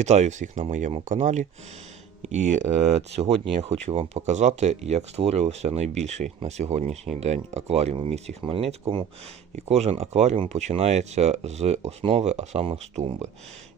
Вітаю всіх на моєму каналі. І е, сьогодні я хочу вам показати, як створювався найбільший на сьогоднішній день акваріум у місті Хмельницькому. І кожен акваріум починається з основи, а саме з тумби.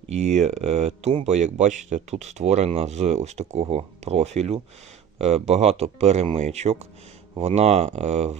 І е, тумба, як бачите, тут створена з ось такого профілю, е, багато перемичок. Вона е,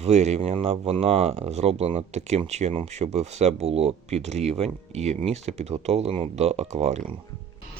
вирівняна, вона зроблена таким чином, щоб все було під рівень і місце підготовлено до акваріуму.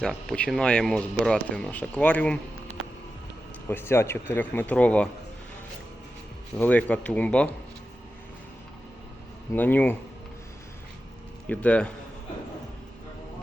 Так, починаємо збирати наш акваріум. Ось ця 4-метрова велика тумба. На ню йде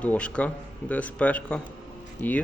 дошка ДСПшка і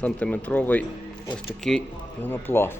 сантиметровий ось такий пінопласт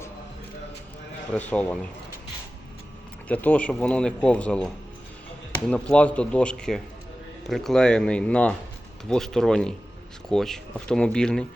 пресований. Для того, щоб воно не ковзало. Пінопласт до дошки приклеєний на двосторонній скотч автомобільний.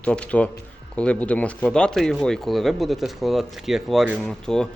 Тобто, коли будемо складати його і коли ви будете складати такі акваріуми, то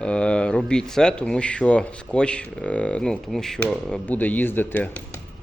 е, робіть це, тому що скотч, е, ну, тому що буде їздити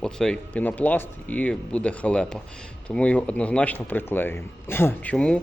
оцей пінопласт і буде халепа. Тому його однозначно приклеюємо. Чому?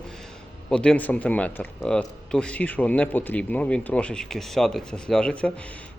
1 см. Е, То всі, що не потрібно, він трошечки сядеться, сляжеться.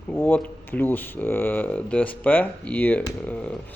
От, плюс е, ДСП і е,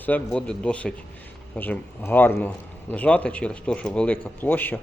все буде досить скажімо, гарно лежати через те, що велика площа,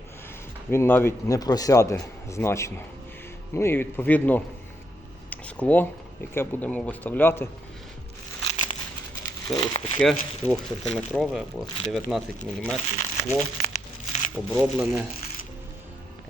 він навіть не просяде значно. Ну і відповідно скло, яке будемо виставляти, це ось таке 2 см або 19 мм скло оброблене.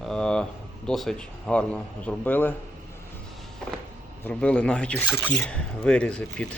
Е, Досить гарно зробили. Зробили навіть ось такі вирізи під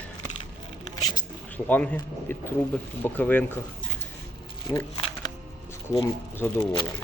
шланги, під труби в боковинках. Ну, склом задоволений.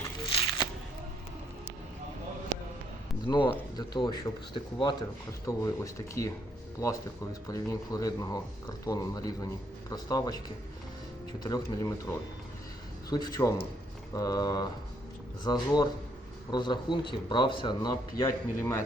Дно для того, щоб стикувати, використовую ось такі пластикові з полівінхлоридного картону нарізані проставочки 4 мм. Суть в чому? Е, Зазор розрахунків брався на 5 мм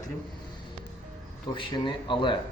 товщини, але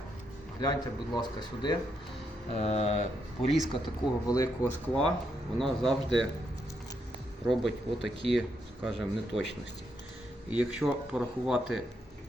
гляньте, будь ласка, сюди. Е, Порізка такого великого скла, вона завжди робить отакі, скажімо, неточності. І якщо порахувати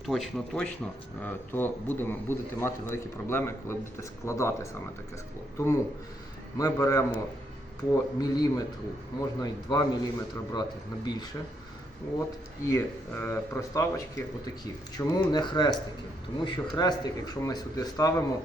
точно-точно, е, то будемо, будете мати великі проблеми, коли будете складати саме таке скло. Тому ми беремо по міліметру, можна і 2 мм брати на більше. От, і е, проставочки отакі. Чому не хрестики? Тому що хрестик, якщо ми сюди ставимо,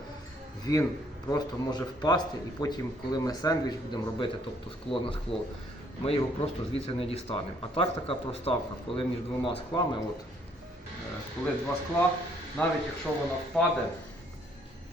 він просто може впасти, і потім, коли ми сендвіч будемо робити, тобто скло на скло, ми його просто звідси не дістанемо. А так така проставка, коли між двома склами, от, е, коли два скла, навіть якщо вона впаде,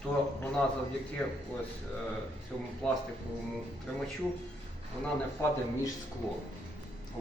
то вона завдяки ось е, цьому пластиковому тримачу вона не впаде між склом.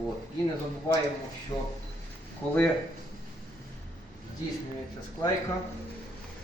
От. І не забуваємо, що коли здійснюється склейка,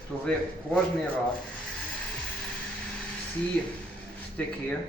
то ви кожний раз всі стики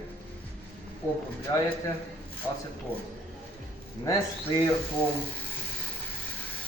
обробляєте ацетоном. Не спиртом,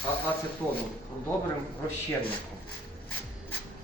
а ацетоном, добрим розчинником.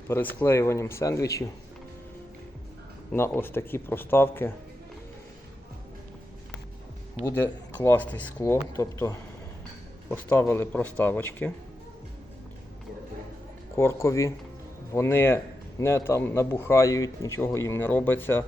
Перед склеюванням сендвічів на ось такі проставки буде кластись скло, тобто поставили проставочки коркові, вони не там набухають, нічого їм не робиться,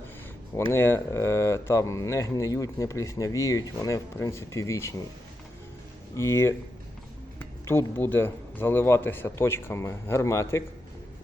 вони е, там не гниють, не пліснявіють, вони в принципі вічні. І тут буде заливатися точками герметик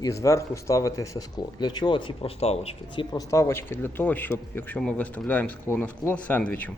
і зверху ставитися скло. Для чого ці проставочки? Ці проставочки для того, щоб якщо ми виставляємо скло на скло сендвічем,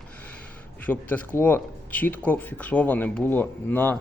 щоб те скло чітко фіксоване було на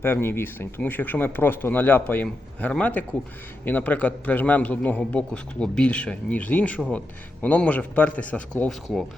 певній відстані. Тому що якщо ми просто наляпаємо герметику і, наприклад, прижмемо з одного боку скло більше, ніж з іншого, воно може впертися скло в скло.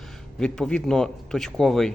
Відповідно, точковий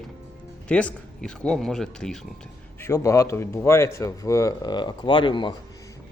тиск і скло може тріснути. Що багато відбувається в е, акваріумах,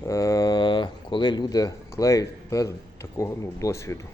е, коли люди клеють без такого ну, досвіду.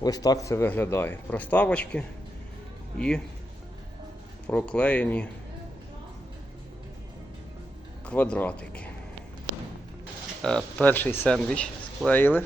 Ось так це виглядає. Проставочки і проклеєні квадратики. Е, Перший сендвіч склеїли.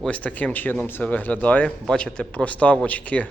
Ось таким чином це виглядає. Бачите, проставочки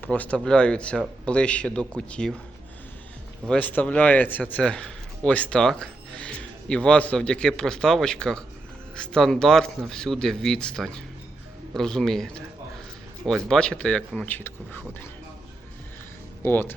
проставляються ближче до кутів. Виставляється це ось так. І у вас завдяки проставочках стандартна всюди відстань. Розумієте? Ось, бачите, як воно чітко виходить. От.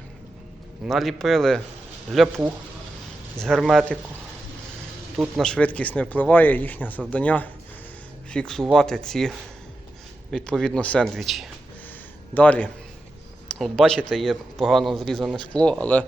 Наліпили ляпу з герметику. Тут на швидкість не впливає, їхнє завдання фіксувати ці відповідно сендвічі. Далі, от бачите, є погано зрізане скло, але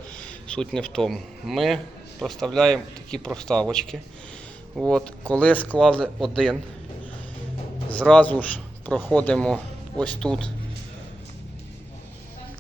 суть не в тому. Ми проставляємо такі проставочки. От, коли склали один, зразу ж проходимо ось тут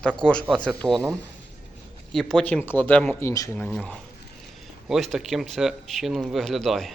також ацетоном і потім кладемо інший на нього. Ось таким це чином виглядає.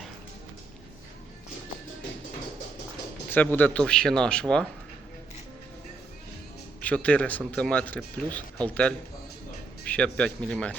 Це буде товщина шва 4 см плюс галтель ще 5 мм.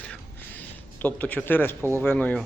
Тобто 4,5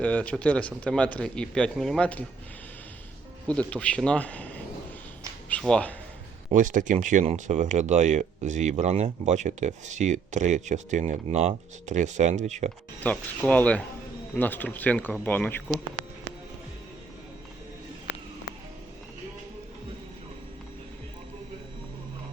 е, 4 см і 5 мм буде товщина шва. Ось таким чином це виглядає зібране. Бачите, всі три частини дна, три сендвіча. Так, склали на струбцинках баночку.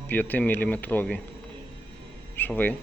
П'ятиміліметрові шви.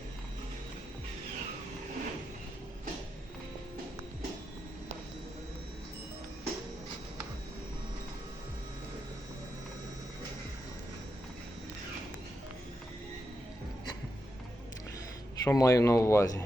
Що маю на увазі?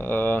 Е,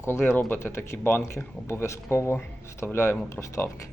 коли робите такі банки, обов'язково вставляємо проставки.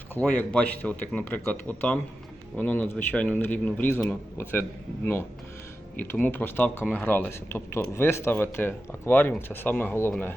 Скло, як бачите, от як, наприклад, отам, воно надзвичайно нерівно врізано, оце дно. І тому проставками гралися. Тобто виставити акваріум це саме головне.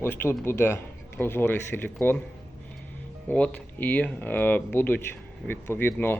Ось тут буде прозорий силікон. От, і е, будуть відповідно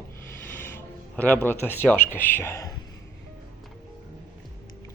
ребра та стяжки ще.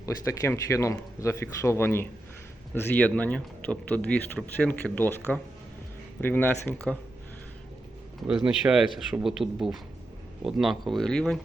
Ось таким чином зафіксовані з'єднання, тобто дві струбцинки, доска рівнесенька. Визначається, щоб тут був однаковий рівень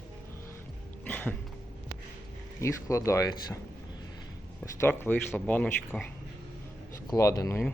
і складається. Ось так вийшла баночка складеною.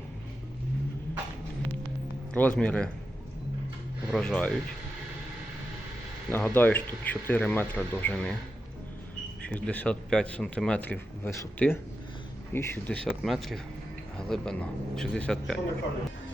Розміри вражають. Нагадаю, що тут 4 метри довжини. 65 см висоти і 60 метрів глибина. 65.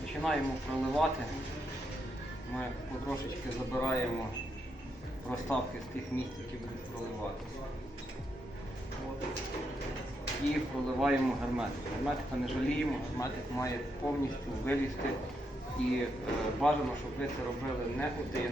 Починаємо проливати. Ми потрошечки забираємо проставки з тих місць, які будуть проливатися. І проливаємо герметик. Герметика не жаліємо, герметик має повністю вилізти. І е, бажано, щоб ви це робили не один,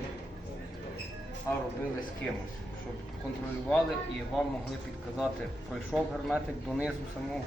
а робили з кимось, щоб контролювали і вам могли підказати, пройшов герметик донизу самого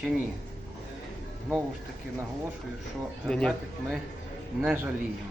чи ні. Знову ж таки наголошую, що герметик ми не жаліємо.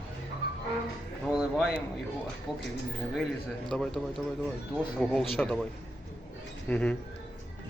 Проливаємо його, аж поки він не вилізе Давай, давай, давай, давай. До самого ще давай. Угу.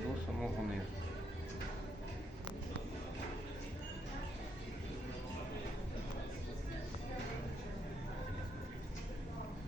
до самого низу.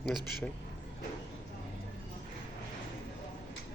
Не спіши.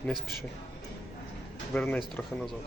Не спіши. Вернись трохи назад.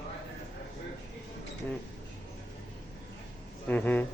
Угу.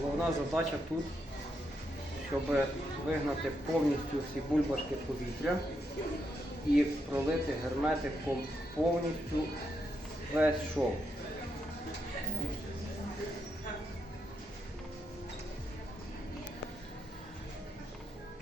Головна задача тут, щоб вигнати повністю всі бульбашки повітря і пролити герметиком повністю весь шов.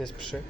Не спіши.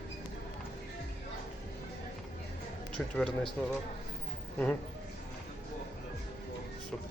Чуть вернись назад. Супер.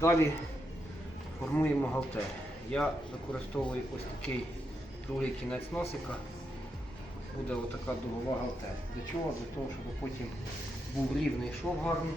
Далі формуємо галтер. Я використовую ось такий другий кінець носика. буде отака дугова галтель. Для чого? Для того, щоб потім був рівний шов гарний.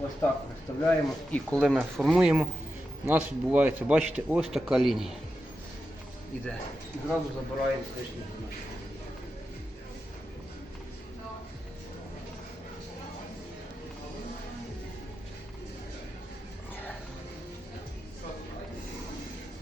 Ось так виставляємо. І коли ми формуємо, у нас відбувається, бачите, ось така лінія. Іде. І зразу забираємо лишній книж.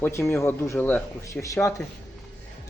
Потім його дуже легко щищати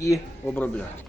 і обробляти.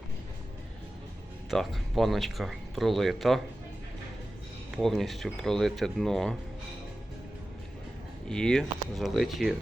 Так, баночка пролита. Повністю пролите дно. І залиті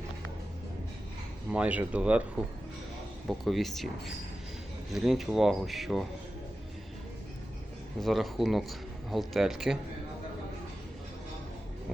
майже доверху бокові стінки. Зверніть увагу, що за рахунок галтельки,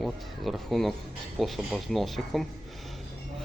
от, за рахунок способу з носиком,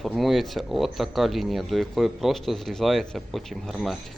формується от така лінія, до якої просто зрізається потім герметик.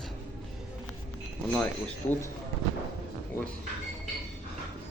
Вона ось тут, ось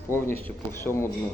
повністю по всьому дну.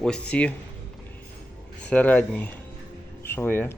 Ось ці середні шви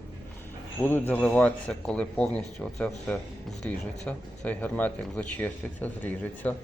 будуть заливатися, коли повністю оце все зріжеться. Цей герметик зачиститься, зріжеться.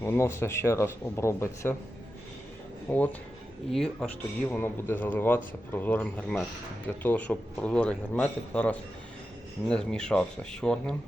Воно все ще раз обробиться. От. І аж тоді воно буде заливатися прозорим герметиком. Для того, щоб прозорий герметик зараз не змішався з чорним.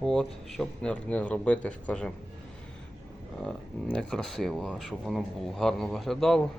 От, щоб не, зробити, скажімо, е, некрасиво, а щоб воно було гарно виглядало.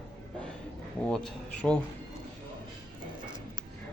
От, шов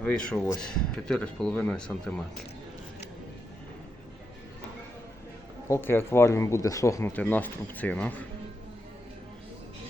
вийшов ось 4,5 см. Поки акваріум буде сохнути на струбцинах.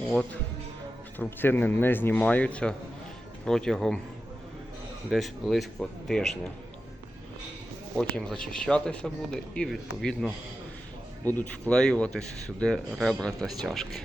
От, струбцини не знімаються протягом десь близько тижня. Потім зачищатися буде і відповідно будуть вклеюватися сюди ребра та стяжки.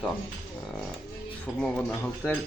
Так, е, сформована галтель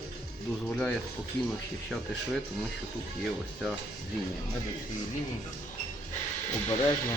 дозволяє спокійно щищати шви, тому що тут є ось ця лінія. Ми цієї лінії обережно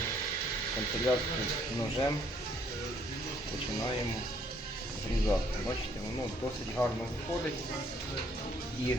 канцелярським ножем починаємо зрізати. Бачите, воно досить гарно виходить і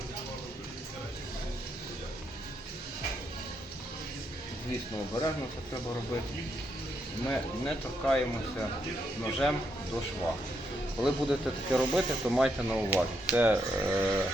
звісно обережно це треба робити. Ми не торкаємося ножем до шва. Коли будете таке робити, то майте на увазі. Це е,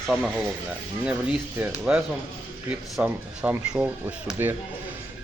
саме головне. Не влізти лезом під сам, сам шов ось сюди,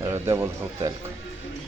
е, де от галтелька.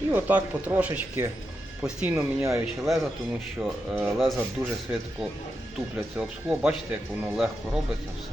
І отак потрошечки, постійно міняючи леза, тому що е, леза дуже швидко тупляться об скло. Бачите, як воно легко робиться все.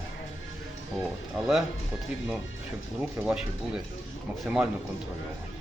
От. Але потрібно, щоб руки ваші були максимально контрольовані.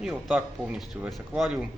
І отак повністю весь акваріум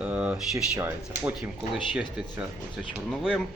е, щищається. Потім, коли щиститься оце чорновим,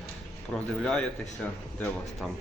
продивляєтеся, де у вас там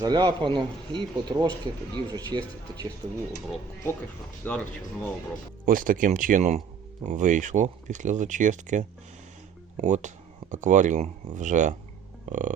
заляпано, і потрошки тоді вже чистите чистову обробку. Поки що зараз чорнова обробка. Ось таким чином вийшло після зачистки. От акваріум вже е,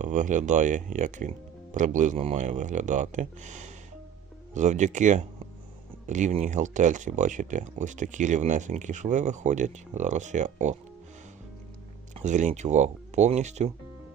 виглядає, як він приблизно має виглядати. Завдяки рівній галтельці, бачите, ось такі рівнесенькі шви виходять. Зараз я от. Зверніть увагу, повністю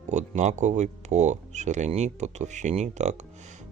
однаковий по ширині, по товщині, так,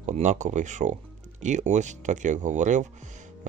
однаковий шов. І ось, так як говорив,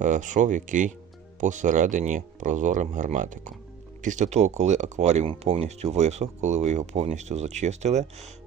е, шов, який посередині прозорим герметиком. Після того, коли акваріум повністю висох, коли ви його повністю зачистили,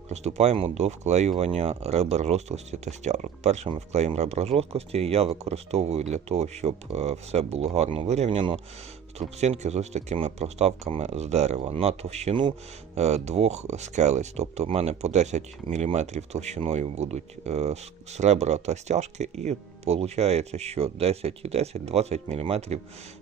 приступаємо до вклеювання ребер жорсткості та стяжок. Перше ми вклеїмо ребра жорсткості. Я використовую для того, щоб е, все було гарно вирівняно. Струбцинки з ось такими проставками з дерева на товщину е, двох скелець. Тобто в мене по 10 мм товщиною будуть е, с- та стяжки, і виходить, що 10 і 10 20 мм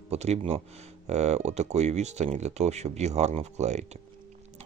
потрібно е, отакої відстані для того, щоб їх гарно вклеїти.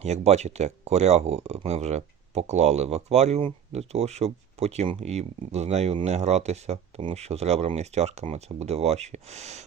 Як бачите, корягу ми вже поклали в акваріум для того, щоб потім і з нею не гратися, тому що з ребрами і стяжками це буде важче.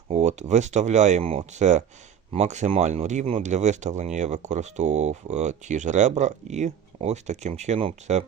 От, виставляємо це максимально рівно. Для виставлення я використовував е, ті ж ребра, і ось таким чином це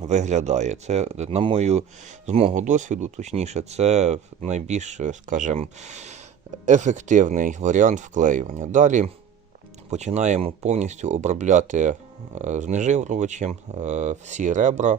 виглядає. Це, на мою, з мого досвіду, точніше, це найбільш, скажімо, ефективний варіант вклеювання. Далі починаємо повністю обробляти е, знежирювачем е, всі ребра.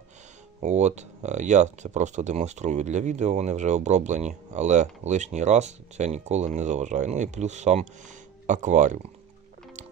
От, е, я це просто демонструю для відео, вони вже оброблені, але лишній раз це ніколи не заважає. Ну і плюс сам акваріум.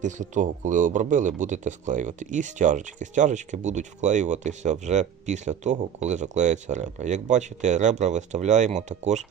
Після того, коли обробили, будете склеювати. І стяжечки. Стяжечки будуть вклеюватися вже після того, коли заклеяться ребра. Як бачите, ребра виставляємо також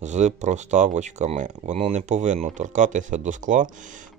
з проставочками. Воно не повинно торкатися до скла,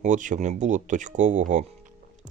от, щоб не було точкового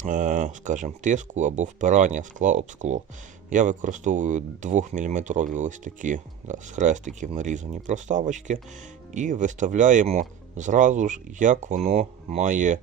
е, скажімо, тиску або впирання скла об скло. Я використовую 2-мм ось такі да, з хрестиків нарізані проставочки і виставляємо зразу ж, як воно має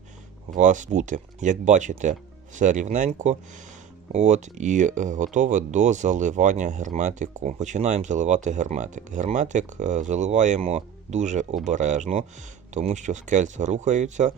вас бути. Як бачите, все рівненько. От, і е, готове до заливання герметику. Починаємо заливати герметик. Герметик е, заливаємо дуже обережно, тому що скельця рухаються.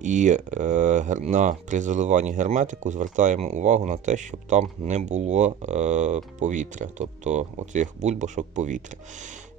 І е, на, при заливанні герметику звертаємо увагу на те, щоб там не було е, повітря, тобто оцих бульбашок повітря.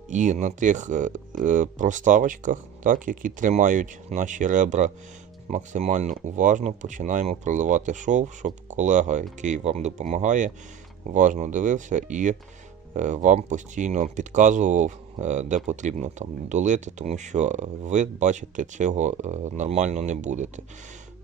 І на тих е, е, проставочках, так, які тримають наші ребра, максимально уважно починаємо проливати шов, щоб колега, який вам допомагає, уважно дивився і вам постійно підказував, е, де потрібно там долити, тому що ви бачите, цього е, нормально не будете.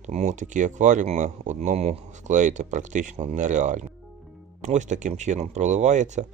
Тому такі акваріуми одному склеїти практично нереально. Ось таким чином проливається.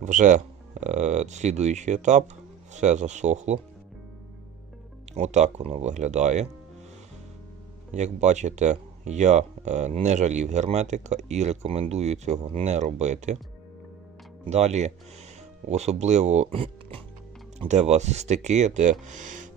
Вже е, слідуючий етап, все засохло. Отак воно виглядає. Як бачите, я е, не жалів герметика і рекомендую цього не робити. Далі, особливо, де у вас стики, де,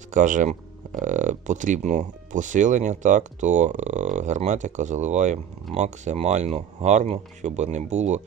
скажімо, е, потрібно посилення, так, то е, герметика заливаємо максимально гарно, щоб не було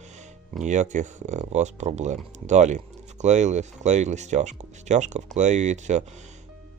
ніяких е, у вас проблем. Далі вклеїли, вклеїли стяжку. Стяжка вклеюється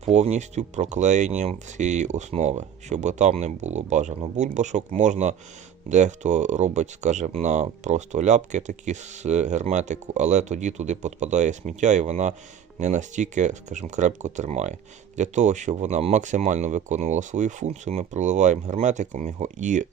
повністю проклеєнням всієї основи, щоб там не було бажано бульбашок. Можна дехто робить, скажімо, на просто ляпки такі з герметику, але тоді туди підпадає сміття і вона не настільки, скажімо, крепко тримає. Для того, щоб вона максимально виконувала свою функцію, ми проливаємо герметиком його і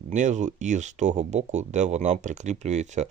знизу, і з того боку, де вона прикріплюється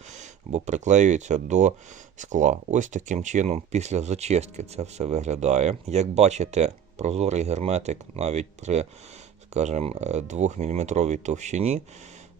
або приклеюється до скла. Ось таким чином, після зачистки це все виглядає. Як бачите, прозорий герметик навіть при, скажімо, 2-мм товщині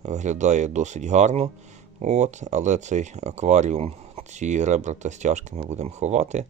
виглядає досить гарно. От, але цей акваріум, ці ребра та стяжки ми будемо ховати.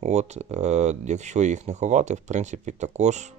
От, е, якщо їх не ховати, в принципі, також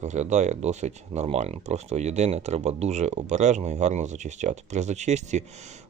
виглядає досить нормально. Просто єдине, треба дуже обережно і гарно зачищати. При зачистці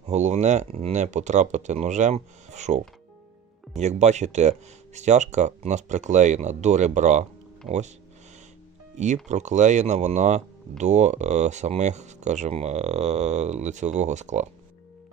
головне не потрапити ножем в шов. Як бачите, стяжка у нас приклеєна до ребра. Ось, і проклеєна вона до е, самих, скажімо, е, лицевого скла.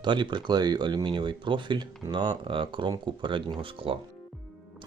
Далі приклеюю алюмінієвий профіль на е, кромку переднього скла.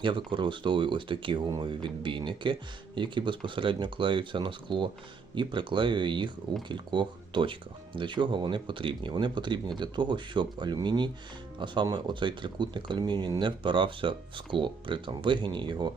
Я використовую ось такі гумові відбійники, які безпосередньо клеються на скло, і приклеюю їх у кількох точках. Для чого вони потрібні? Вони потрібні для того, щоб алюміній, а саме оцей трикутник алюмінію, не впирався в скло при там вигині його.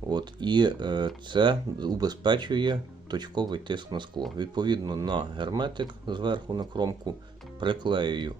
От, і е, це убезпечує точковий тиск на скло. Відповідно на герметик зверху на кромку приклеюю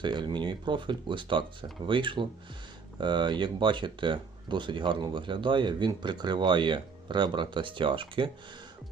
цей алюмінієвий профіль. Ось так це вийшло. Е, як бачите, досить гарно виглядає. Він прикриває ребра та стяжки.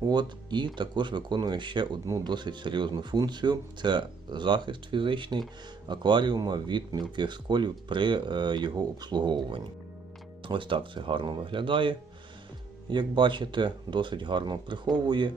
От, і також виконує ще одну досить серйозну функцію: це захист фізичний акваріума від мілких сколів при е, його обслуговуванні. Ось так це гарно виглядає. Як бачите, досить гарно приховує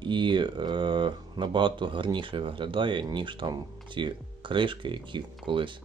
і е, набагато гарніше виглядає, ніж там ці кришки, які колись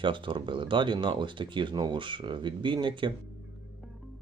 часто робили. Далі на ось такі знову ж відбійники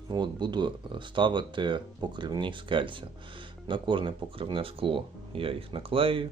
от, буду ставити покривні скельця. На кожне покривне скло я їх наклею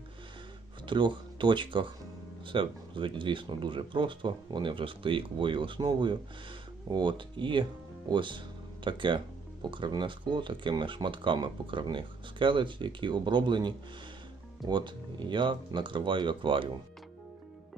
в трьох точках. Це, звісно, дуже просто. Вони вже клейковою основою. От, і ось таке покривне скло, такими шматками покривних скелець, які оброблені. От, я накриваю акваріум.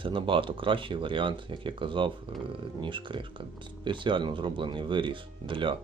Це набагато кращий варіант, як я казав, е, ніж кришка. Спеціально зроблений виріз для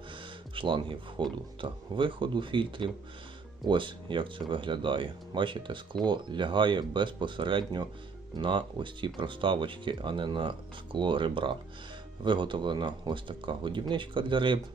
шлангів входу та виходу фільтрів. Ось як це виглядає. Бачите, скло лягає безпосередньо на ось ці проставочки, а не на скло ребра. Виготовлена ось така годівничка для риб.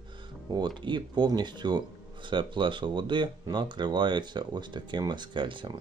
От, і повністю все плесо води накривається ось такими скельцями.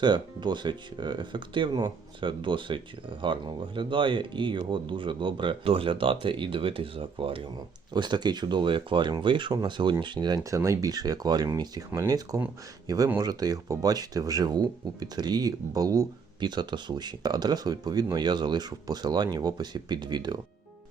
Це досить е, ефективно, це досить гарно виглядає і його дуже добре доглядати і дивитись за акваріумом. Ось такий чудовий акваріум вийшов. На сьогоднішній день це найбільший акваріум в місті Хмельницькому, і ви можете його побачити вживу у піцерії Балу Піца та Суші. Адресу, відповідно, я залишу в посиланні в описі під відео.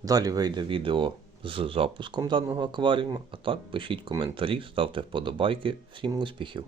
Далі вийде відео з запуском даного акваріуму, а так пишіть коментарі, ставте вподобайки. Всім успіхів!